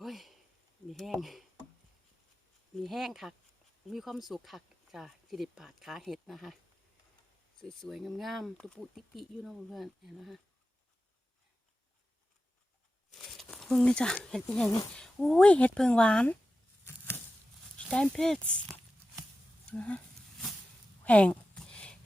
โอ้ย มีแห้ง มีแห้งคัก มีความสุขคักจ้ะที่ได้ปาดขาเห็ดนะคะ สวยๆ งามๆ ตุปุติปิอยู่นะเพื่อนๆเห็นไหมคะเพิ่งนี่จ้ะ เห็ดอย่างนี้ อุ้ย เห็ดเพิงหวานสแตนเพสแห้ง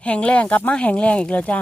แห้งแรงกลับมาแห้งแรงอีกแล้วจ้ะ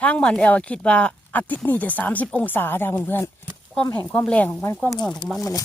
ทางมันแอลคิดว่าอาทิตย์นี้จะสามสิบองศาจ้ะเพื่อน ความแห้งความแรงของมันความร้อนของมันมาเลย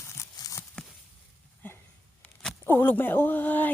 โอ้ลูกแม่โอ้ย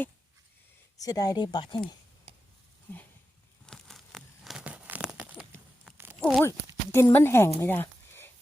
เสียดายได้บาทที่นี่โอ้ยดินมันแห้งไหมจ้ะ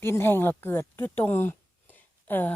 ดินแห้งเราเกิดอยู่ตรง เอ่อ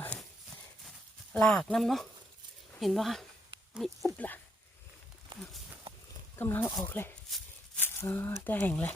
ลากน้ำเนาะเห็นว่านี่อุ๊บล่ะกำลังออกเลยอ๋อแต่แห้งเลย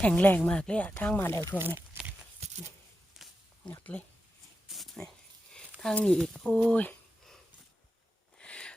แข็งแรงมากเลยอะทางมาแดวช่วงนี้นี่ หนักเลยนี่ทางนี้อีก โอ้ย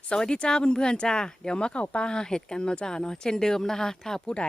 สวัสดีจ้าเพื่อนๆจ้า เดี๋ยวมาเข่าป่าหาเห็ดกันเนาะจ้าเนาะ เช่นเดิมนะคะ ถ้าผู้ใด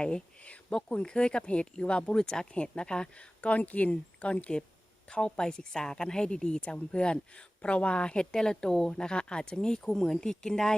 บอกคุณเคยกับเห็ดหรือว่าบรู้จักเห็ดนะคะ ก่อนกิน ก่อนเก็บ เข้าไปศึกษากันให้ดีๆจ้าเพื่อนๆเพราะว่าเห็ดแต่ละตัวนะคะ อาจจะมีคู่เหมือนที่กินได้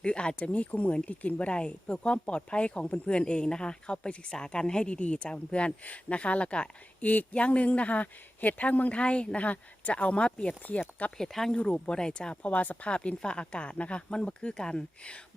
หรืออาจจะมีคู่เหมือนที่กินบ่ได้เพื่อความปลอดภัยของเพื่อนๆเองนะคะ เข้าไปศึกษากันให้ดีๆจ้าเพื่อนๆนะคะ แล้วก็อีกอย่างหนึ่งนะคะเห็ดทางเมืองไทยนะคะ จะเอามาเปรียบเทียบกับเห็ดทางยุโรปบ่ได้จ้าเพราะว่าสภาพดินฟ้าอากาศนะคะ มันบ่คือกัน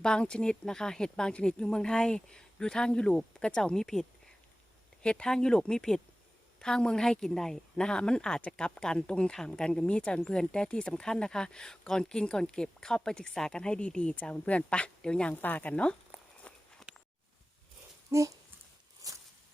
บางชนิดนะคะ เห็ดบางชนิดอยู่เมืองไทยอยู่ทางยุโรปก็เจ้ามีผิดเห็ดทางยุโรปมีผิด ทางเมืองไทยกินได้นะคะ มันอาจจะกลับกันตรงขามกันกับมีจ้าเพื่อนแต่ที่สำคัญนะคะ ก่อนกินก่อนเก็บเข้าไปศึกษากันให้ดีๆจ้าเพื่อนปะเดี๋ยวยางปลากันเนาะนี่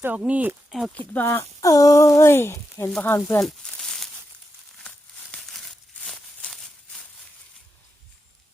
ดอกนี่แอลคิดว่า เอ้ย เห็นปะคะเพื่อน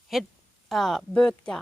เฮ็ดเอ่อเบิกจ้ะ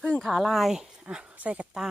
พึ่งขาลายอะใส่กับตา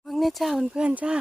เบิ่งเนี่ยจ้าเพื่อนๆจ้า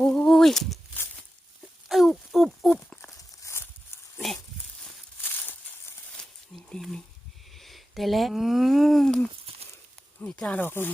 โอ้ยเอ้าอุบอุบนี่นี่นี่นี่แต่แล้วอืมนี่จ้าดอกนึง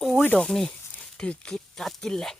โอ้ย ดอกนี่ถือกิดกัดกินเลย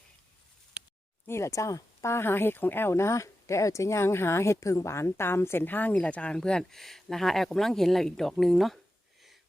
นี่แหละจ้าป้าหาเห็ดของแอลนะเดี๋ยวแอลจะย่างหาเห็ดเพิงหวานตามเส้นทางนี่แหละจ้าเพื่อนนะคะ แอลกำลังเห็นแล้วอีกดอกหนึ่งเนาะ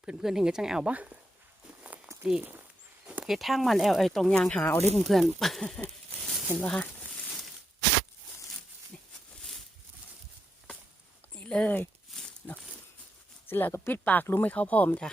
เพื่อนๆเห็นกันจังแอลปะดีเห็ดทางมันแอลไอตรงยางหาเอาได้เพื่อนๆเห็นปะคะนี่เลยเนาะเสร็จแล้วก็ปิดปากรู้ไหมเขาพร้อมจ้ะ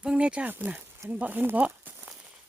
เบิ่งเนี่ยจ้าคุณน่ะเห็นเบาเห็นเบาะ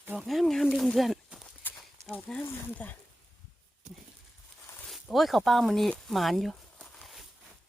ดอกงามงามๆเดิเพื่อนๆดอกงามงามจ้ะโอ้ยเขาป้ามันนี่หมานอยู่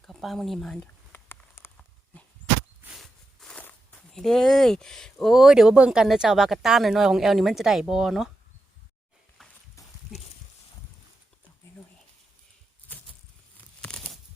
เขาป้ามันนี่หมานอยู่นี่ เด้ยโอ้ยเดี๋ยวมาเบิ่งกันนะจ้าวากาต้าหน่อยๆของแอลนี่มันจะได้บอเนาะ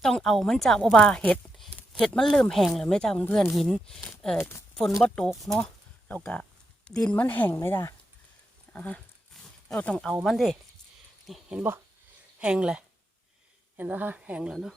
ต้องเอามันจะบบาเห็ดเห็ดมันเริ่มแห้งแล้วไหมจ้าเพื่อนหินเอ่อฝนบ่ตกเนาะแล้วก็ดินมันแห้งไหมจ้าอ่าฮะเราต้องเอามันดินี่เห็นบ่แห้งเลยเห็นแล้วคะแห้งแล้วเนาะ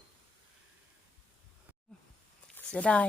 เสียดาย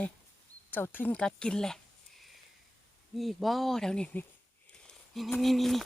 เจ้าทิ้นกัดกินแหละมีอีกบ่อแถวนี้นี่นี่นี่นี่นี่นี่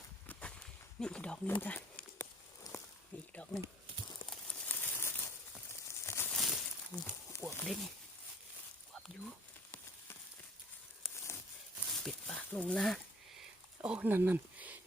นี่อีกดอกนึงจ้ะนี่อีกดอกนึงอ้วบเลยนี่อวบอยู่ปิดปากลงนะโอ้นั่นนั่น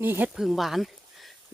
นี่เห็ดผึ่งหวาน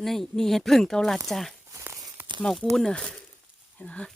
นี่นี่เห็ดผึ่งเกาลัดจ้ะเมาวุ้นเนอะเห็นไหมคะ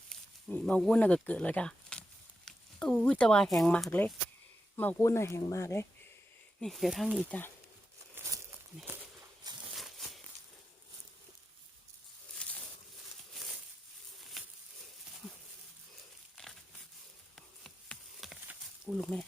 นี่เมาวุ้นน่ะก็เกิดแล้วจ้ะ อู้แต่ว่าแห้งมากเลยเมาวุ้นน่ะแห้งมากเลย นี่เดี๋ยวทางนี้จ้ะอู้ลูกแม่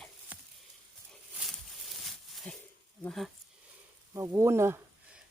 เฮ้ยเห็นไหมคะมาวุ้นเนอะ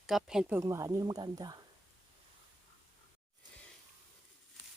กับแผ่นเพิงหวานนี่เหมือนกันจ้ะ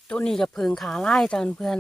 ตัวนี้กับเพิงขาไล่จ้ะเพื่อน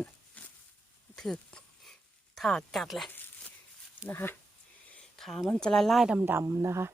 ถือถากกัดเลยนะคะ ขามันจะไล่ๆดำๆนะคะ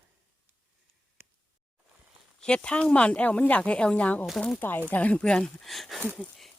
เฮ็ดทางมันแอลมันอยากให้แอลยางออกไปข้างไกลจ้ะเพื่อน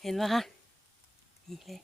เห็นไหมคะนี่เลย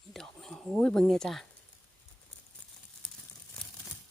นี่ดอกหนึ่งโอ้ยเบิ่งเนี่ยจ้ะ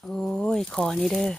โอ้ยขอนี่เด้อ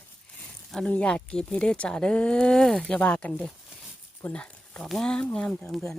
อนุญาตเก็บนี่เด้อจ้าเด้ออย่าว่ากันเด้อพุ่นนะดอกงามงามจ้าเพื่อน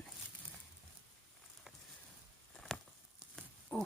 โอ้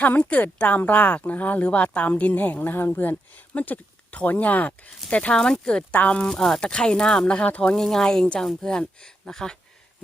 ถ้ามันเกิดตามรากนะคะ หรือว่าตามดินแห้งนะคะเพื่อนมันจะถอนยาก แต่ถ้ามันเกิดตามตะไคร่น้ำนะคะ ถอนง่ายๆเองจ้าเพื่อนนะคะ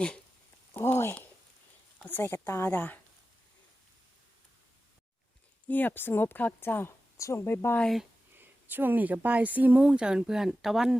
นี่ โอ้ย เอาใส่กระตาจ้าเงียบสงบคักเจ้า ช่วงบ่ายๆช่วงนี้ก็บ่ายสี่โมงจ้าเพื่อนตะวัน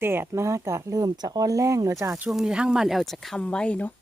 แดดนะคะก็เริ่มจะอ่อนแรงแล้วจ้าช่วงนี้ทั้งมันแอลจะคำไว้เนาะ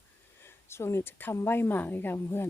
ช่วงนี้จะคำไว้มากเลยจ้าเพื่อน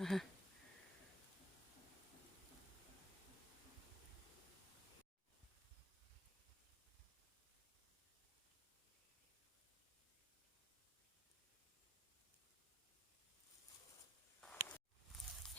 นะคะ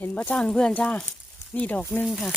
เห็นป่ะจ้าเพื่อนจ้านี่ดอกหนึ่งค่ะ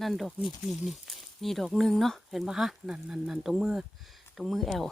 นั่นดอกนี่นี่นี่นี่ดอกหนึ่งเนาะเห็นปะคะนั่นนั่นนั่นตรงมือตรงมือแอล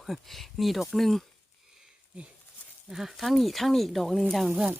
นี่ดอกหนึ่งนี่นะคะทั้งนี้ทั้งนี้อีกดอกหนึ่งจ้าเพื่อน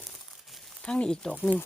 ทั้งนี้อีกดอกหนึ่ง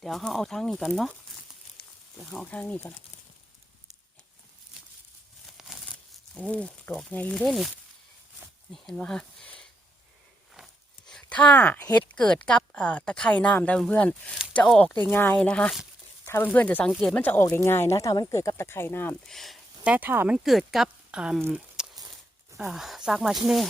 เดี๋ยวเขาเอาทั้งนี้ก่อนเนาะเดี๋ยวเขาเอาทั้งนี้ก่อนโอ้ดอกใหญ่อยู่ด้วยนี่นี่เห็นปะคะ ถ้าเห็ดเกิดกับตะไคร่น้ำได้เพื่อนๆจะออกได้ง่ายนะคะ ถ้าเพื่อนๆจะสังเกตมันจะออกได้ง่ายนะถ้ามันเกิดกับตะไคร่น้ำแต่ถ้ามันเกิดกับซากมาชเน่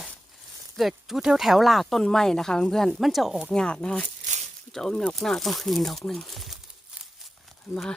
เกิดทุแถวแถวๆหลากต้นไม้นะคะเพื่อนๆมันจะออกยากนะคะมันจะออกยากหน้าก็นี่ดอกหนึ่งมคะ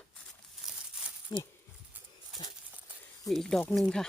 นี่นี่อีกดอกหนึ่งค่ะ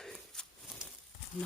ม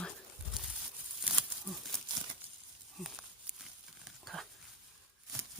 ค่ะ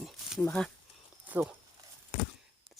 นี่เห็นไหมคะดู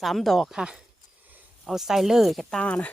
สามดอกค่ะ เอาใส่เลยกระต้านะ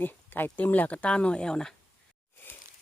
นี่ไก่เต็มแล้วกระต้าน้อยแอลนะ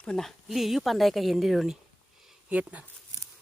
เพื่อนนะลีอยู่ปันใดก็เห็นได้เดี๋ยวนี้เฮ็ดนะ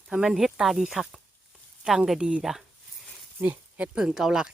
ถ้ามันเฮ็ดตาดีคักจังก็ดีจ้ะนี่เฮ็ดเพิ่งเกาหลัก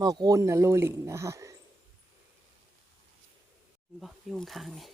มาโกนนะโลลิงนะคะเห็นบ่อยุ่งคางนี่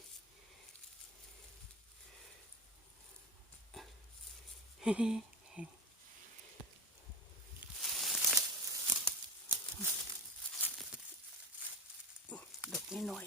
ดอก นิดหน่อย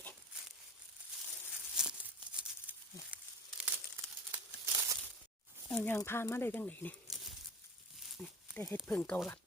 เอายางพานมาได้จังไหนนี่ได้เห็ดเพิ่งเกาลัด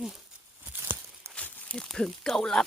นี่เห็ดเพิ่งเกาลัด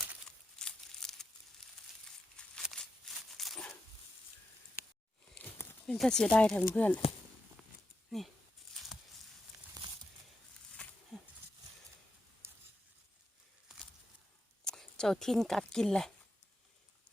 เป็นจะเสียดายแทนเพื่อน เจ้าทินกัดกินเลย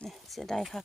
นี่เสียดายครับ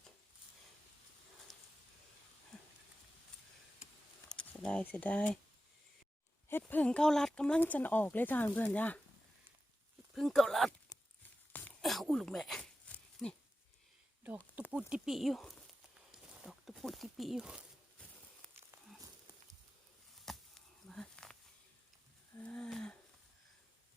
เสียดายเสียดายเฮ็ดพึ่งเกาลัดกำลังจะออกเลยทานเพื่อนจ้าพึ่งเกาลัดอู้ลูกแม่นี่ดอกตุปุติปิอยู่ดอกตุปุติปิอยู่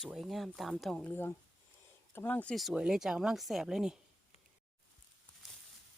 สวยงามตามท้องเรือง กำลังสวยๆเลยจ้ะกำลังแสบเลยนี่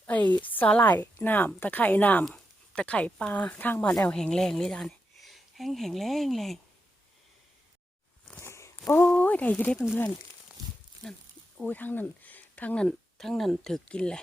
ไอ้สาหร่ายน้ำตะไคร่น้ำตะไคร่ปลาทางบ้านแอวแห้งแรงเลยจ้ะนี่แห้งแห้งแรงแรงโอ้ยได้อยู่ได้เพื่อนๆนั่นโอ้ยทางนั้นทางนั้นทางนั้นถือกินเลย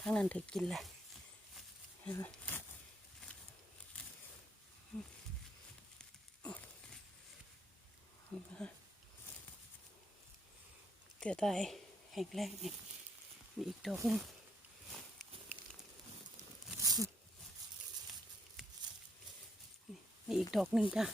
ทางนั้นถือกินเลยเห็นไหม เสียดายแห้งแรงนี่มีอีกดอกนึงนี่อีกดอกหนึ่งจ้ะ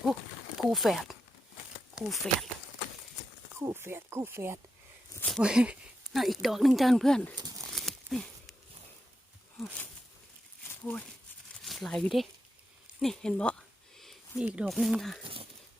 โอ้คู่แฝดคู่แฝดคู่แฝดคู่แฝดโอ้ยน่าอีกดอกหนึ่งจ้าเพื่อนนี่โอ้ยหลายอยู่ดินี่เห็นบ่นี่อีกดอกหนึ่งค่ะ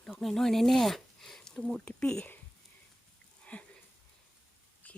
ดอกน้อยๆแน่ๆ ตุมุติปิโอเค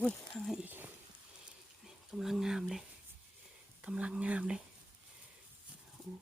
อุ้ยทางไหนอีกกำลังงามเลยกำลังงามเลย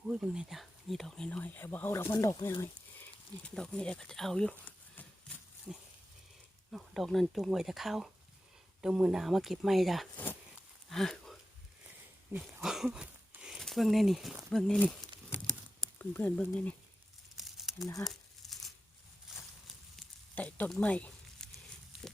อุ้ยเป็นไงจ้ะนี่ดอกน้อยๆไอ้บ่เอาดอกมันดอกน้อยๆนี่ดอกนี้ไอ้ก็จะเอาอยู่นี่เนาะดอกนั้นจุงไว้จะเข้าเดี๋ยวมือหนามาเก็บไม่จ้ะอะนี่เบื้องนี่นี่เบื้องนี่นี่เพื่อนๆเบิ่งนี่นี่ นะคะไต่ต้นไม้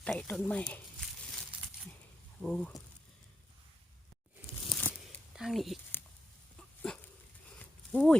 ไต่ต้นไม้โอ้ทางนี้อีกอุ้ย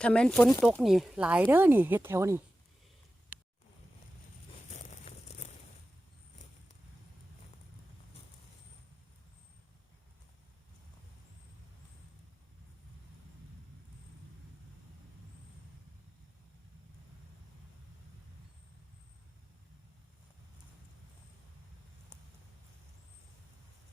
ถ้าแม่นฝนตกนี่ หลายเด้อนี่เฮ็ดแถวนี่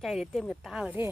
ใจเดี๋ยวเต็มกับตาเลยเด้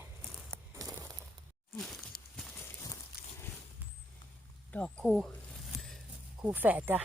ดอกคูคูแฝดจ้ะ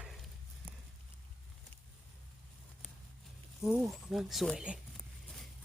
อู้กำลังสวยเลย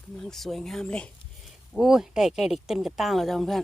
กำลังสวยงามเลยโอ้ยได้ไก่เด็กเต็มกับตาแล้วจ้ะเพื่อน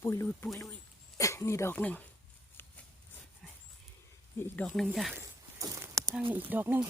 ปุยลุยปุยลุยนี่ดอกหนึ่งนี่อีกดอกหนึ่งจ้ะทางนี้อีกดอกหนึ่ง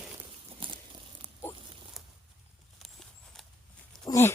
นี่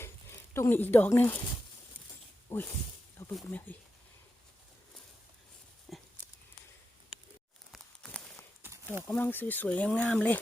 ต รงนี้อีกดอกหนึ่งอุ้ยเราเบิ่งกันไหมพี่ดอกกำลังสวยๆงามๆเลย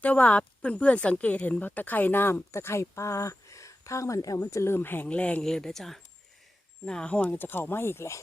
แต่ว่าเพื่อนๆสังเกตเห็นปะตะไคร่น้ำตะไคร่ปลาทางมันแอลมันจะเริ่มแห้งแรงเลยนะจ๊ะหนาห่วงจะเข้ามาอีกเลย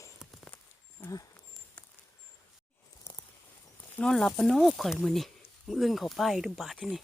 นอนหลับปะโนกข่อยมือนี่มืออื่นเขาไปดูบาทที่นี่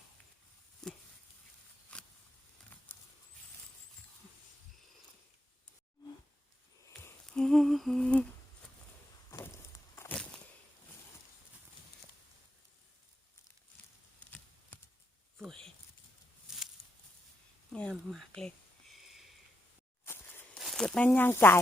สวย งามมากเลย เกือบแม่นย่างไก่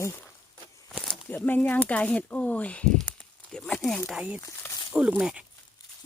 เกือบแม่นย่างไก่เห็ดโอ้ย เกือบแม่นย่างไก่เห็ด โอ้ลูกแม่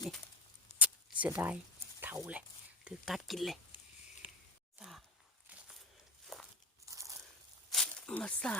นี่ เสียดายเท่าเลยถือกัดกินเลยมาสา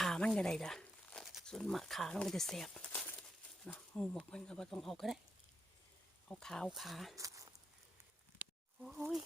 ขามันก็ได้จ้ะส่วนมาขามันก็จะแสบเนาะหูหมวกมันก็บ่ต้องเอาก็ได้ เอาขาเอาขาโอ้ย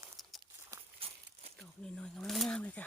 ดอกน้อยๆกำลังงามเลยจ้ะ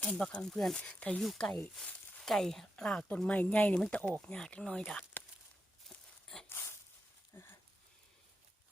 เห็นบักเพื่อนถ้าอยู่ไก่ไก่รากต้นไม้ใหญ่นี่มันจะออกยากจังน้อยจ้ะ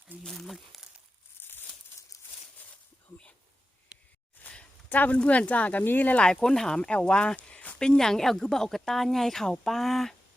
อันนี้มันมันเอาแม่นจ้าเพื่อนๆจ้ากับมีหลายๆคนถามแอลว่า เป็นอย่างแอลคือบ่อากระตานใหญ่เข่าป้า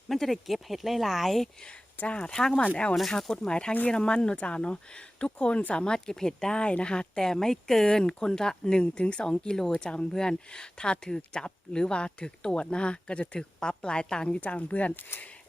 มันจะได้เก็บเห็ดหลายๆ จ้าทางบ้านแอลนะคะ กฎหมายทางเยอรมันเนาะจ้าเนาะทุกคนสามารถเก็บเห็ดได้นะคะ แต่ไม่เกินคนละ 1-2ถึงกิโลจ้าเพื่อนถ้าถือจับหรือว่าถือตรวจนะคะ ก็จะถือปรั๊บหลายตังค์อยู่จ้าเพื่อน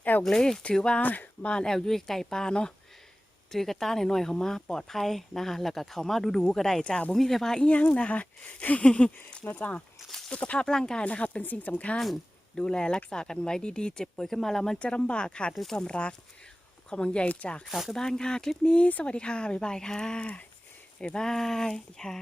แอลเลยถือว่าบ้านแอลอยู่ไกลป้าเนาะ ถือกระต้าหน่อยๆเขามาปลอดภัยนะคะ แล้วก็เขามาดูๆก็ได้จ้าบ่มีไฟฟ้าอีหยังนะคะนะจ้าสุขภาพร่างกายนะคะ เป็นสิ่งสำคัญ ดูแลรักษากันไว้ดีๆ เจ็บป่วยขึ้นมาแล้วมันจะลำบากค่ะด้วยความรัก ความห่วงใยจากสาวกบ้านค่ะ คลิปนี้สวัสดีค่ะ บ๊ายบายค่ะบ๊ายบายดีค่ะ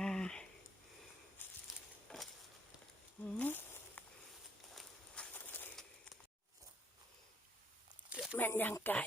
แม่นยางไก่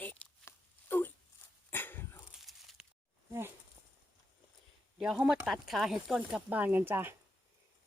เดี๋ยวเขามาตัดขาเห็ดก่อนกลับบ้านกันจ้ะ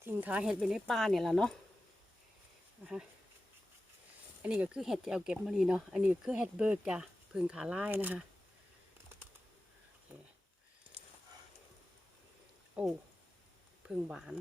ทิ้งขาเห็ดไปในป่าเนี่ยแหละเนาะนะคะอันนี้ก็คือเห็ดที่เอาเก็บมานี่เนาะ อันนี้ก็คือเห็ดเบิร์กจ้ะพึ่งขาไล่นะคะ โอเคโอ้พึ่งหวาน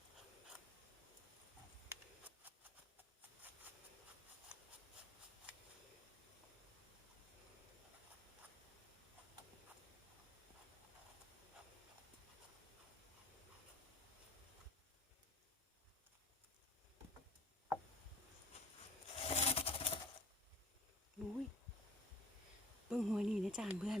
งหัวนี่นะจานเพื่อน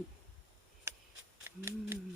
อืม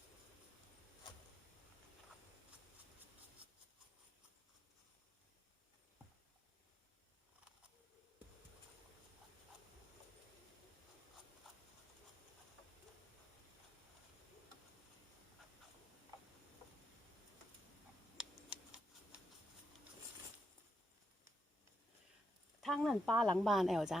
ทางนั้นป้าหลังบานแอลจ้ะ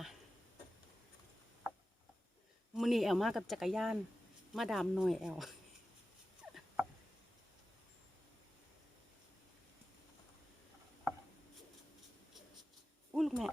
มือนี้แอลมากับจักรยาน มาดามหน่อยแอลอุ้ยลูกแม่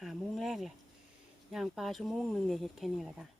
หาโมงแรกเลยยางปลาชั่วโมงหนึ่งเดี๋ยวเฮ็ดแค่นี้แหละจ้ะ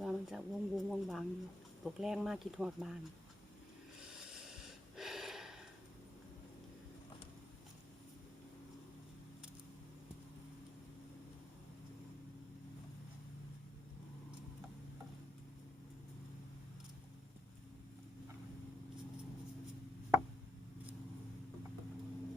ว่ามันจะวงวงวงบางอยู่ตกแรงมากคิดหอดบาน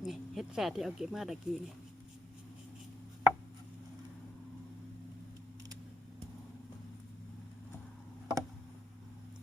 นี่เฮ็ดแฝดที่เอาเก็บมาตะกี้นี่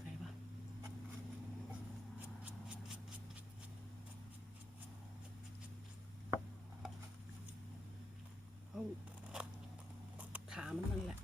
ใครวะ ขามันนั่นแหละ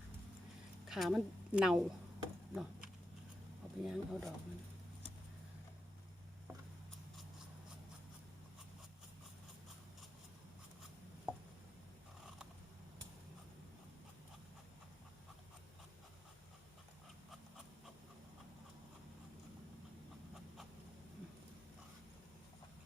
ขามันเน่าเนาะเอาไปย่างเอาดอกมัน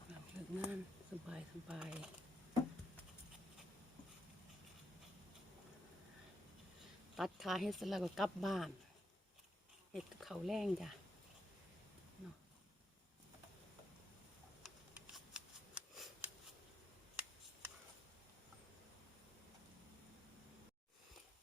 หลังเลิกงานสบายสบายตั ดขาเฮ็ดเสร็จแล้วก็กลับบ้านเฮ็ดกับเขาแรงจ้ะ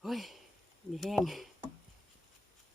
เฮ้ย มีแห้ง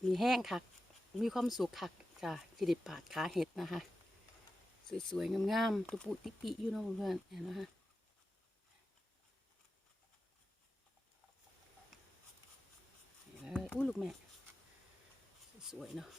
มีแห้งคัก มีความสุขคักจ้ะที่ได้ปาดขาเห็ดนะคะ สวยๆ งามๆตุปุติปิอยู่นะเพื่อนเห็นไหมคะนี่เลยอุ้ยลูกแม่ สวยเนาะ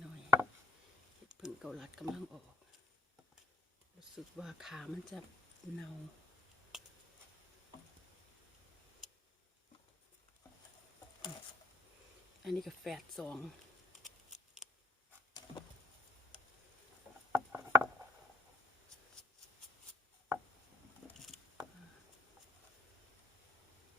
หน่อยเห็ดผึ่งเกาลัดกำลังออก รู้สึกว่าขามันจะเนาอันนี้ก็แฝดสอง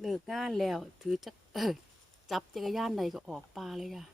เลิกงานแล้วถือจักเออ จับจักรยานใดก็ออกป่าเลยจ้ะ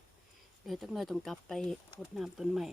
เดี๋ยวจักหน่อยต้องกลับไปรดน้ำต้นใหม่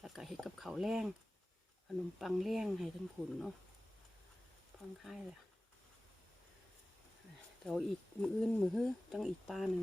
แล้วก็เฮ็ดกับเขาแรงขนมปังแรงให้ทั้งขุนเนาะพองค่ายแหละเดี๋ยวอีกมืออื่นมือฮื้อจังอีกป้าหนึ่ง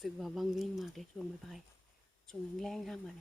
สึกว่าวังเวงมากเลยช่วงบ่ายๆช่วงแรงๆทางมา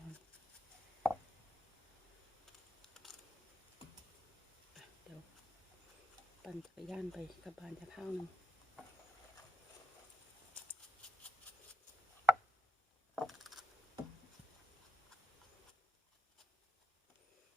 เดี๋ยว ปั่นจักรยานไปกลับบ้านจะข้าวหนึ่ง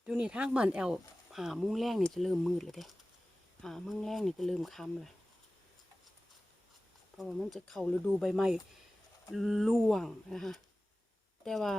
อยู่นี่ทางบ้านแอลหามุ้งแรงนี่จะเริ่มมืดเลยเด้หามุ้งแรงนี่จะเริ่มค่ำเลยเพราะว่ามันจะเข้าฤดูใบไม้ร่วงนะคะ แต่ว่า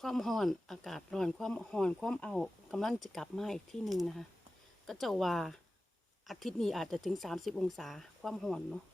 ความร้อนอากาศร้อนความร้อนความเอากำลังจะกลับมาอีกที่หนึ่งนะคะ ก็จะว่าอาทิตย์นี้อาจจะถึง30องศาความร้อนเนาะ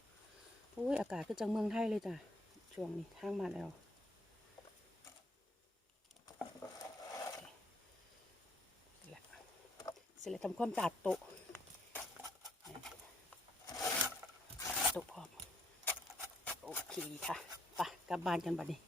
โอ้ยอากาศก็จังเมืองไทยเลยจ้ะช่วงนี้ทางมาแล้วเสร็จแล้วเสร็จแล้วทำความสะอาดโต๊ะโต๊ะพร้อมโอเคค่ะไปกลับบ้านกันบัดนี้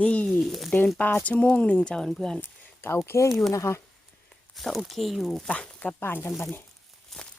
นี่เดินป่าชั่วโมงหนึ่งจ้าเพื่อนๆก็โอเคอยู่นะคะ ก็โอเคอยู่ปะกลับบ้านกันบันี้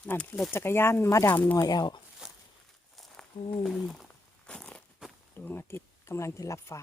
นั่นรถจักรยานมาดามหน่อยแอลดวงอาทิตย์กำลังจะรับฟ้า